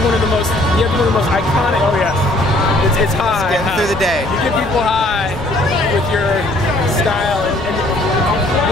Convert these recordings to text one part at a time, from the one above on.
you have one of the most iconic. Oh yeah, it's it's high. getting high. through the day. You get people high with your style and. and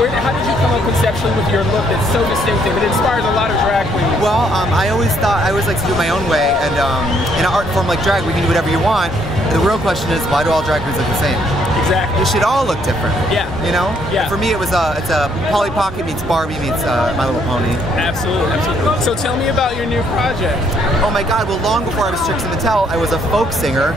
where, how did you come up conceptually with your look that's so distinctive? It inspires a lot of drag queens. Well, um, I always thought I always like to do it my own way, and um, in an art form like drag, we can do whatever you want. The real question is, why do all drag queens look the same? Exactly. They should all look different. Yeah. You know? Yeah. For me, it was a it's a Polly Pocket meets Barbie meets uh, My Little Pony. Absolutely, absolutely. So tell me about your new project. Oh my God! Well, long before I was Trixie Mattel, I was a folk singer,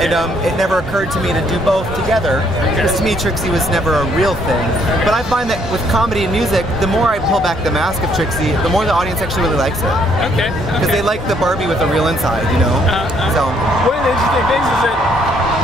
and um, it never occurred to me to do both together. Because to me, Trixie was never a real thing. But I find that with comedy and music, the more I pull back the mask of Trixie, the more the audience actually really likes it. Okay. Because okay. they like the Barbie with the real inside, you know. Uh-uh. So One of the interesting things is that,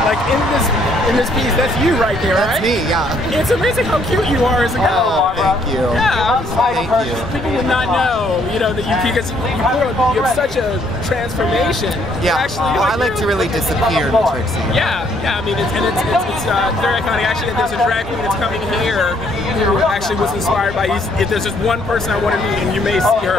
like in this in this piece, that's you right there, that's right? me, yeah. It's amazing how cute you are as a girl. Oh, thank you. Yeah, Thank you. people would not know, you know, that you because you, you, have such a transformation. Yeah. Actually, Well, I like to really disappear into Trixie. Yeah, yeah. I mean, it's, and it's it's, it's uh, very iconic. Actually, there's a drag queen that's coming here who actually was inspired by you. If there's just one person I want to meet, and you may see her.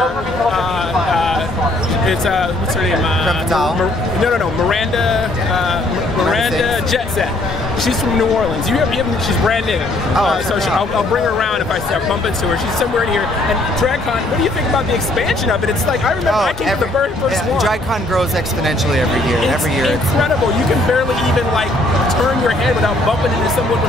Uh, uh, it's uh, what's her name? Uh? Mir- no, no, no. Miranda. Uh, Miranda Sings. Jet Set. She's from New Orleans. You have, you have she's brand new. Oh, uh, so she, I'll, I'll bring her around if I, I bump into her. She's somewhere in here. And DragCon, what do you think about the expansion of it? It's like I remember I came to the very first yeah, one. DragCon grows exponentially every year. It's every year. it's- incredible. You can barely even like turn your head without bumping into someone with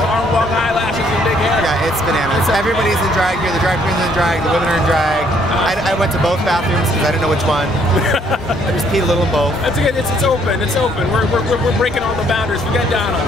long, long eyelashes and big hair. Yeah, it's bananas. It's Everybody's in drag here. The drag queens in drag. The women are in drag. I, I went to both bathrooms because I didn't know which one. I just peed a little in both. That's okay. It's, it's open. It's open. We're, we're, we're- we're breaking all the boundaries. We got Donald.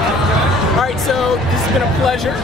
All right, so this has been a pleasure,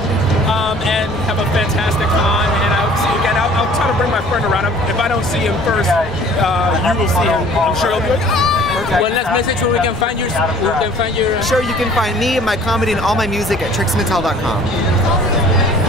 um, and have a fantastic time. And I hope to see you again. I'll, I'll try to bring my friend around. If I don't see him first, uh, you will see him. I'm sure he'll be like, "Ah!" One last message where we can find your we can find your Sure, you can find me and my comedy and all my music at trixiemattel.com.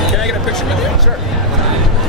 Can I get a picture with you? Sure.